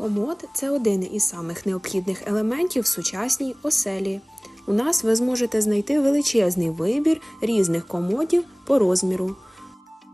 Комод це один із самих необхідних елементів в сучасній оселі. У нас ви зможете знайти величезний вибір різних комодів по розміру.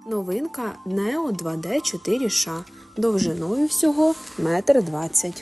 Новинка Neo 2D 4 ша довжиною всього 1,20 м.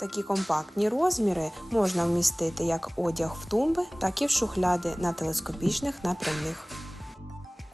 Такі компактні розміри можна вмістити як одяг в тумби, так і в шухляди на телескопічних напрямних.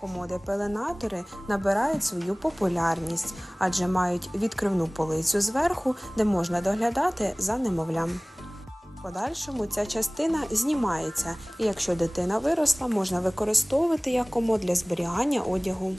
Комоди-пеленатори набирають свою популярність, адже мають відкривну полицю зверху, де можна доглядати за немовлям. В подальшому ця частина знімається, і якщо дитина виросла, можна використовувати як комод для зберігання одягу.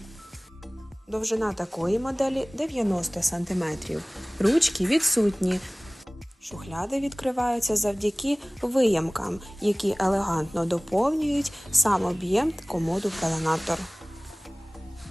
Довжина такої моделі 90 см. Ручки відсутні. Шухляди відкриваються завдяки виямкам, які елегантно доповнюють сам об'єм комоду пеленатор.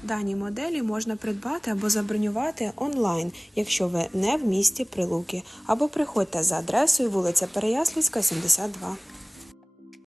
Дані моделі можна придбати або забронювати онлайн, якщо ви не в місті Прилуки, або приходьте за адресою вулиця Переяслівська, 72.